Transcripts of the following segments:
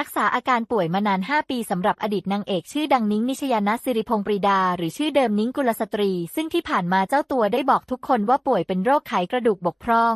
รักษาอาการป่วยมานาน 5 ปีสำหรับอดีตนางเอกชื่อดังนิ้งนิชยานัทสิริพงษ์ปรีดา หรือชื่อเดิมนิ้งกุลสตรี ซึ่งที่ผ่านมาเจ้าตัวได้บอกทุกคนว่าป่วยเป็นโรคไขกระดูกบกพร่อง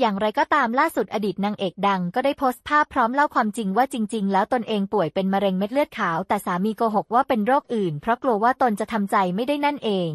อย่างไรก็ตามล่าสุดอดีตนางเอกดังก็ได้โพสต์ภาพพร้อมเล่าความจริงว่าจริง ๆ แล้วตนเองป่วยเป็นมะเร็งเม็ดเลือดขาว แต่สามีโกหกว่าเป็นโรคอื่น เพราะกลัวว่าตนจะทำใจไม่ได้นั่นเอง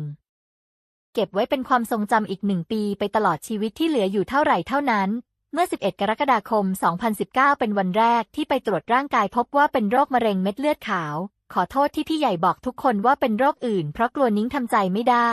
เก็บไว้เป็นความทรงจำอีกหนึ่งปีไปตลอดชีวิตที่เหลืออยู่เท่าไหร่เท่านั้น เมื่อ 11 กรกฎาคม 2019 เป็นวันแรกที่ไปตรวจร่างกายพบว่าเป็นโรคมะเร็งเม็ดเลือดขาว ขอโทษที่พี่ใหญ่บอกทุกคนว่าเป็นโรคอื่น เพราะกลัวนิ้งทำใจไม่ได้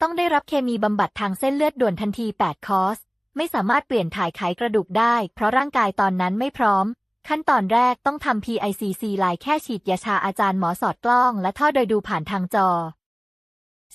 ต้องได้รับเคมีบำบัดทางเส้นเลือดด่วนทันที 8 คอร์ส ไม่สามารถเปลี่ยนถ่ายไขกระดูกได้ เพราะร่างกายตอนนั้นไม่พร้อม ขั้นตอนแรกต้องทำ PICC ลายแค่ฉีดยาชาอาจารย์หมอสอดกล้อง และท่อโดยดูผ่านทางจอ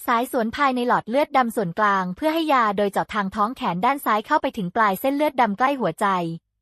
สายสวนภายในหลอดเลือดดำส่วนกลาง เพื่อให้ยาโดยเจาะทางท้องแขนด้านซ้ายเข้าไปถึงปลายเส้นเลือดดำใกล้หัวใจ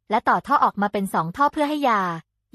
และต่อท่อออกมาเป็นสองท่อเพื่อให้ยา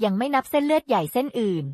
ยังไม่นับเส้นเลือดใหญ่เส้นอื่น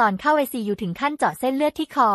ตอนเข้า ICU ถึงขั้นเจาะเส้นเลือดที่คอ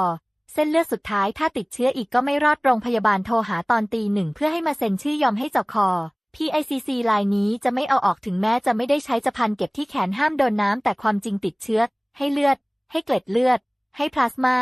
เส้นเลือดสุดท้ายถ้าติดเชื้ออีกก็ไม่รอดโรงพยาบาลโทรหาตอนตีหนึ่งเพื่อให้มาเซ็นชื่อยอมให้เจาะคอ PICC ลายนี้จะไม่เอาออกถึงแม้จะไม่ได้ใช้จะพันเก็บที่แขนห้ามโดนน้ำแต่ความจริงติดเชื้อ ให้เลือด ให้เกล็ดเลือด ให้พลาสมา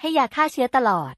ให้ยาฆ่าเชื้อตลอด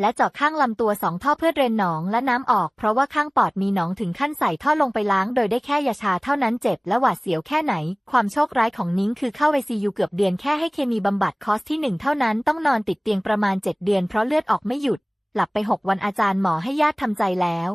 และเจาะข้างลำตัวสองท่อเพื่อเดรนหนองและน้ำออก เพราะว่าข้างปอดมีหนองถึงขั้นใส่ท่อลงไปล้าง โดยได้แค่ยาชาเท่านั้นเจ็บและหวาดเสียวแค่ไหน ความโชคร้ายของนิ้งคือเข้าไอซียูเกือบเดือนแค่ให้เคมีบำบัดคอสที่หนึ่งเท่านั้นต้องนอนติดเตียงประมาณ 7 เดือนเพราะเลือดออกไม่หยุด หลับไป 6 วันอาจารย์หมอให้ญาติทำใจแล้ว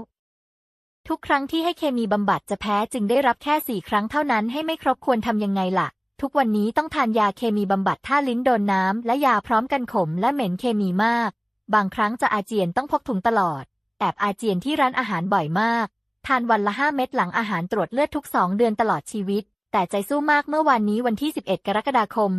ทุกครั้งที่ให้เคมีบำบัดจะแพ้จึงได้รับแค่สี่ครั้งเท่านั้นให้ไม่ครบควรทำยังไงล่ะ ทุกวันนี้ต้องทานยาเคมีบำบัดท่าลิ้นโดนน้ำและยาพร้อมกันขมและเหม็นเคมีมาก บางครั้งจะอาเจียนต้องพกถุงตลอด แอบอาเจียนที่ร้านอาหารบ่อยมาก ทานวันละห้าเม็ดหลังอาหารตรวจเลือดทุกสองเดือนตลอดชีวิต แต่ใจสู้มากเมื่อวันนี้วันที่ 11 กรกฎาคม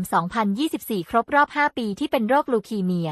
2024 ครบรอบ 5 ปีที่เป็นโรคลูคีเมีย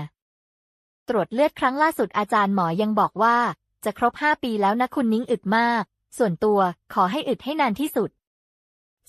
ตรวจเลือดครั้งล่าสุดอาจารย์หมอยังบอกว่า จะครบ 5 ปีแล้วนะคุณนิ้งอึดมาก ส่วนตัวขอให้อึดให้นานที่สุด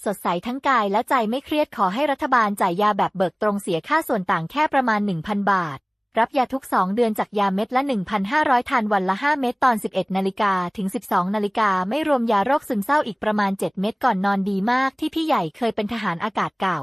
สดใสทั้งกายและใจไม่เครียดขอให้รัฐบาลจ่ายยาแบบเบิกตรงเสียค่าส่วนต่างแค่ประมาณ 1,000 บาท รับยาทุก 2 เดือนจากยาเม็ดละ 1,500 ทานวันละ 5 เม็ดตอน 11 นาฬิกาถึง 12 นาฬิกาไม่รวมยาโรคซึมเศร้าอีกประมาณ 7 เม็ดก่อนนอนดีมากที่พี่ใหญ่เคยเป็นทหารอากาศเก่า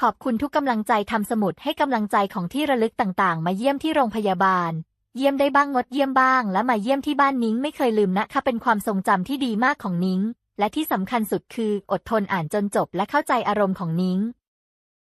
ขอบคุณทุกกำลังใจทำสมุดให้กำลังใจของที่ระลึกต่างๆ มาเยี่ยมที่โรงพยาบาล เยี่ยมได้บ้างงดเยี่ยมบ้าง และมาเยี่ยมที่บ้านนิ้งไม่เคยลืมนะคะเป็นความทรงจำที่ดีมากของนิ้ง และที่สำคัญสุดคืออดทนอ่านจนจบและเข้าใจอารมณ์ของนิ้ง